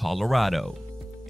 Colorado,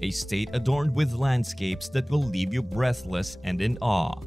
a state adorned with landscapes that will leave you breathless and in awe.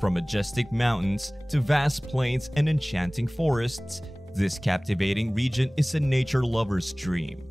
From majestic mountains to vast plains and enchanting forests, this captivating region is a nature lover's dream.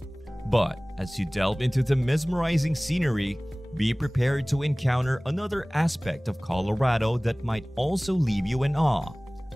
But as you delve into the mesmerizing scenery, be prepared to encounter another aspect of Colorado that might also leave you in awe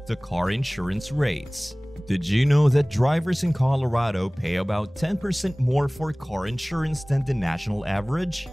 the car insurance rates. Did you know that drivers in Colorado pay about 10% more for car insurance than the national average?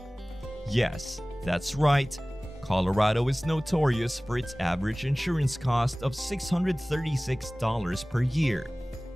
Yes, that's right. Colorado is notorious for its average insurance cost of $636 per year.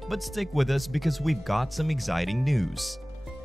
But stick with us because we've got some exciting news.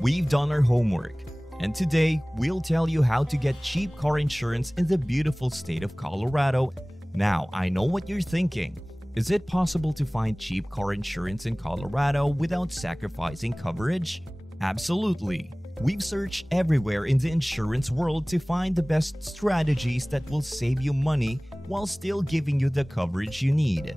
We've done our homework, and today we'll tell you how to get cheap car insurance in the beautiful state of Colorado. Now, I know what you're thinking. Is it possible to find cheap car insurance in Colorado without sacrificing coverage? Absolutely. We've searched everywhere in the insurance world to find the best strategies that will save you money while still giving you the coverage you need.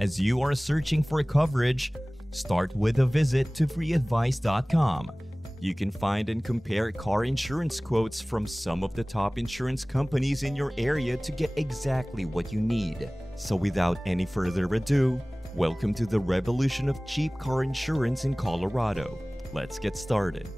As you are searching for coverage, start with a visit to freeadvice.com. You can find and compare car insurance quotes from some of the top insurance companies in your area to get exactly what you need. So, without any further ado, welcome to the revolution of cheap car insurance in Colorado. Let's get started.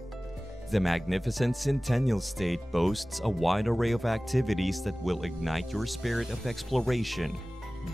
The magnificent Centennial State boasts a wide array of activities that will ignite your spirit of exploration.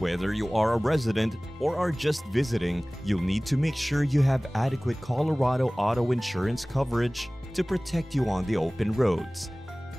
Whether you are a resident or are just visiting, you'll need to make sure you have adequate Colorado auto insurance coverage to protect you on the open roads.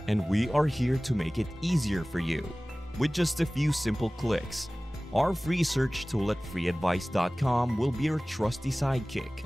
And we are here to make it easier for you with just a few simple clicks. Our free search tool at freeadvice.com will be your trusty sidekick.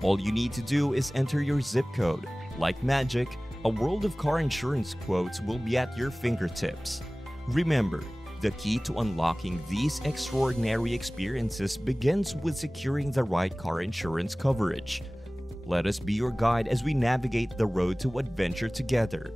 All you need to do is enter your zip code. Like magic, a world of car insurance quotes will be at your fingertips. Remember, the key to unlocking these extraordinary experiences begins with securing the right car insurance coverage. Let us be your guide as we navigate the road to adventure together.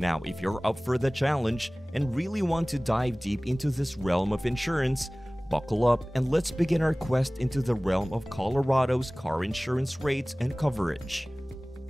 Now, if you're up for the challenge and really want to dive deep into this realm of insurance, buckle up and let's begin our quest into the realm of Colorado's car insurance rates and coverage.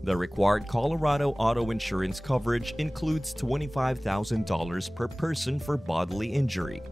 The required Colorado auto insurance coverage includes $25,000 per person for bodily injury,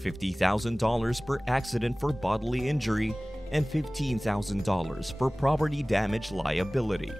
$50,000 per accident for bodily injury, and $15,000 for property damage liability.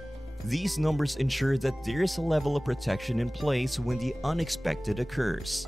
These numbers ensure that there is a level of protection in place when the unexpected occurs.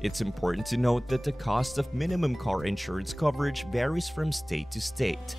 It's important to note that the cost of minimum car insurance coverage varies from state to state,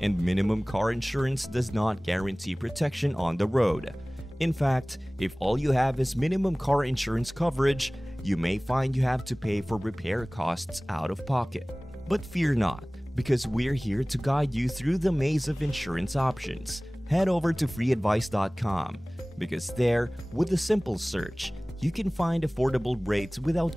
and minimum car insurance does not guarantee protection on the road. In fact, if all you have is minimum car insurance coverage, you may find you have to pay for repair costs out of pocket. But fear not, because we're here to guide you through the maze of insurance options head over to freeadvice.com because there, with a simple search, you can find affordable rates without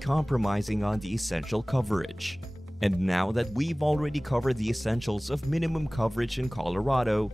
compromising on the essential coverage. And now that we've already covered the essentials of minimum coverage in Colorado,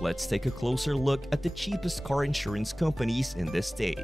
let's take a closer look at the cheapest car insurance companies in this state.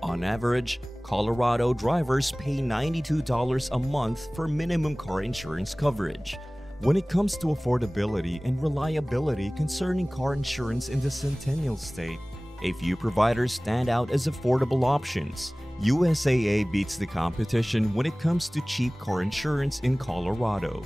On average, Colorado drivers pay $92 a month for minimum car insurance coverage, when it comes to affordability and reliability concerning car insurance in the Centennial State, a few providers stand out as affordable options. USAA beats the competition when it comes to cheap car insurance in Colorado.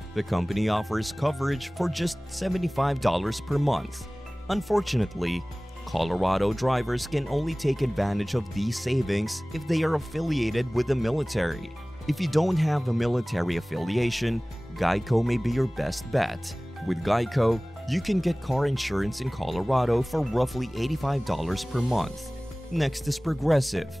The company offers coverage for just $75 per month. Unfortunately, Colorado drivers can only take advantage of these savings if they are affiliated with the military. If you don't have a military affiliation, Geico may be your best bet. With Geico, you can get car insurance in Colorado for roughly $85 per month. Next is Progressive,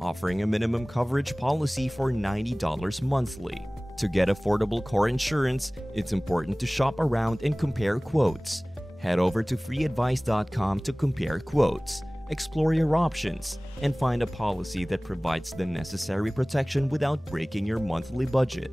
offering a minimum coverage policy for $90 monthly. To get affordable car insurance, it's important to shop around and compare quotes. Head over to freeadvice.com to compare quotes, explore your options, and find a policy that provides the necessary protection without breaking your monthly budget.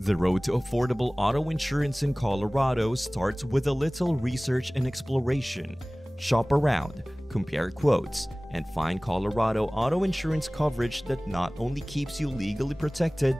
The road to affordable auto insurance in Colorado starts with a little research and exploration. Shop around, compare quotes, and find Colorado auto insurance coverage that not only keeps you legally protected,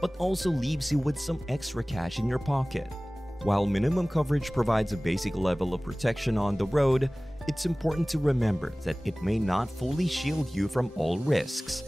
but also leaves you with some extra cash in your pocket. While minimum coverage provides a basic level of protection on the road, it's important to remember that it may not fully shield you from all risks.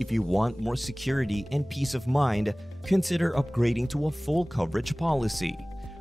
If you want more security and peace of mind, consider upgrading to a full coverage policy.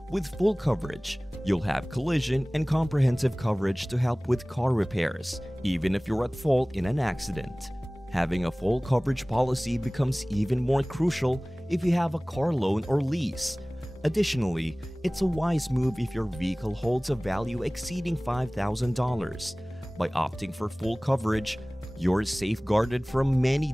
With full coverage, you'll have collision and comprehensive coverage to help with car repairs, even if you're at fault in an accident. Having a full coverage policy becomes even more crucial if you have a car loan or lease. Additionally, it's a wise move if your vehicle holds a value exceeding $5,000. By opting for full coverage, you're safeguarded from many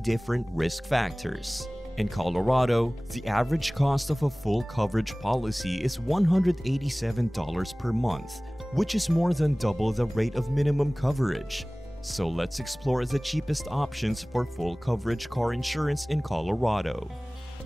different risk factors. In Colorado, the average cost of a full coverage policy is $187 per month, which is more than double the rate of minimum coverage. So let's explore the cheapest options for full coverage car insurance in Colorado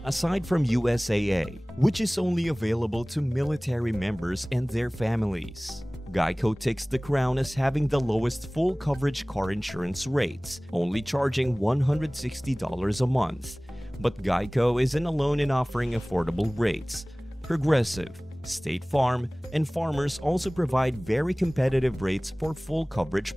aside from USAA, which is only available to military members and their families. Geico takes the crown as having the lowest full coverage car insurance rates, only charging $160 a month. But Geico isn't alone in offering affordable rates. Progressive, State Farm, and Farmers also provide very competitive rates for full coverage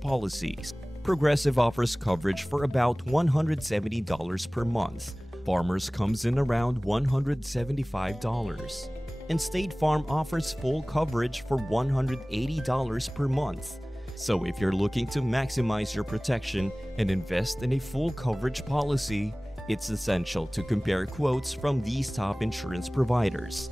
policies. Progressive offers coverage for about $170 per month, Farmers comes in around $175, and State Farm offers full coverage for $180 per month. So if you're looking to maximize your protection and invest in a full coverage policy, it's essential to compare quotes from these top insurance providers.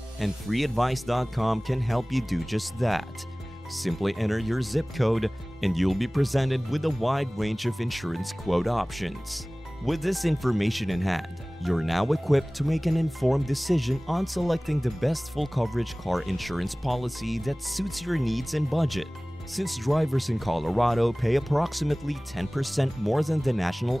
And freeadvice.com can help you do just that. Simply enter your zip code and you'll be presented with a wide range of insurance quote options. With this information in hand, you're now equipped to make an informed decision on selecting the best full coverage car insurance policy that suits your needs and budget. Since drivers in Colorado pay approximately 10% more than the national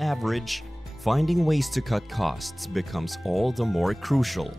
average, finding ways to cut costs becomes all the more crucial.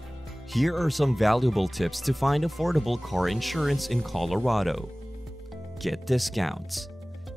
Here are some valuable tips to find affordable car insurance in Colorado. Get discounts.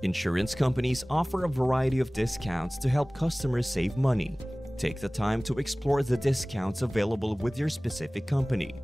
Insurance companies offer a variety of discounts to help customers save money. Take the time to explore the discounts available with your specific company.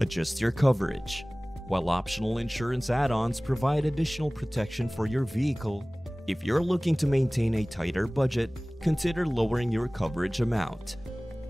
Adjust your coverage. While optional insurance add ons provide additional protection for your vehicle, if you're looking to maintain a tighter budget, consider lowering your coverage amount.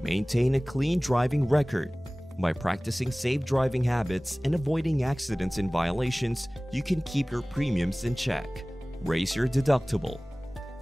Maintain a clean driving record. By practicing safe driving habits and avoiding accidents and violations, you can keep your premiums in check. Raise your deductible.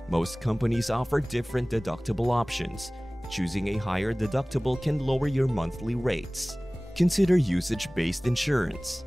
Most companies offer different deductible options. Choosing a higher deductible can lower your monthly rates. Consider usage based insurance.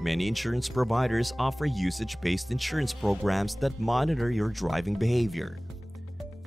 Many insurance providers offer usage based insurance programs that monitor your driving behavior.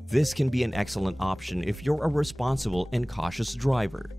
This can be an excellent option if you're a responsible and cautious driver.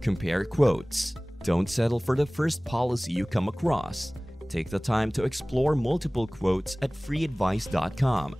Compare quotes. Don't settle for the first policy you come across. Take the time to explore multiple quotes at freeadvice.com.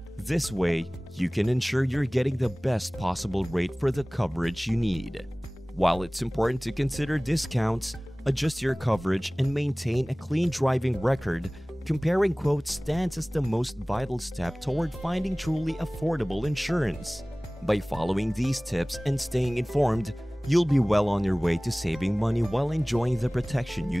This way, you can ensure you're getting the best possible rate for the coverage you need. While it's important to consider discounts, adjust your coverage, and maintain a clean driving record, comparing quotes stands as the most vital step toward finding truly affordable insurance. By following these tips and staying informed, you'll be well on your way to saving money while enjoying the protection you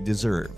deserve.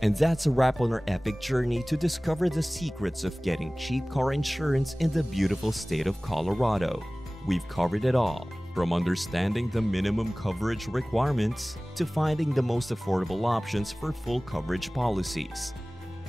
And that's a wrap on our epic journey to discover the secrets of getting cheap car insurance in the beautiful state of Colorado. We've covered it all, from understanding the minimum coverage requirements to finding the most affordable options for full coverage policies.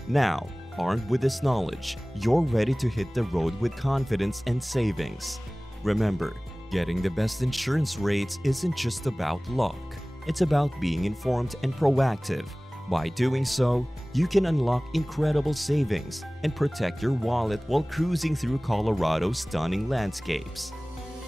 Now, armed with this knowledge, you're ready to hit the road with confidence and savings. Remember, getting the best insurance rates isn't just about luck, it's about being informed and proactive by doing so, you can unlock incredible savings and protect your wallet while cruising through Colorado's stunning landscapes.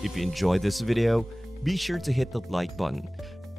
If you enjoyed this video, be sure to hit the like button.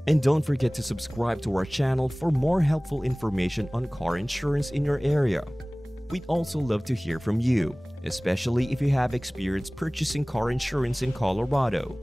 And don't forget to subscribe to our channel for more helpful information on car insurance in your area. We'd also love to hear from you, especially if you have experience purchasing car insurance in Colorado.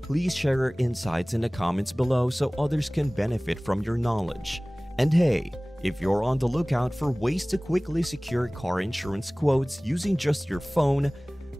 Please share your insights in the comments below so others can benefit from your knowledge. And hey, if you're on the lookout for ways to quickly secure car insurance quotes using just your phone,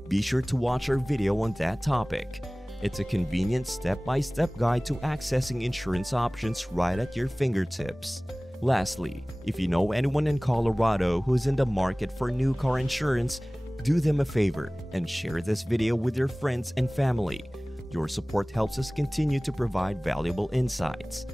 be sure to watch our video on that topic. It's a convenient step-by-step guide to accessing insurance options right at your fingertips. Lastly, if you know anyone in Colorado who's in the market for new car insurance, do them a favor and share this video with your friends and family. Your support helps us continue to provide valuable insights.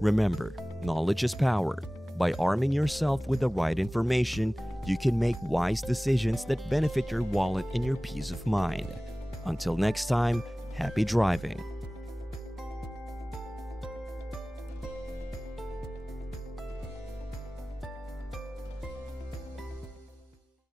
Remember, knowledge is power. By arming yourself with the right information, you can make wise decisions that benefit your wallet and your peace of mind. Until next time, happy driving.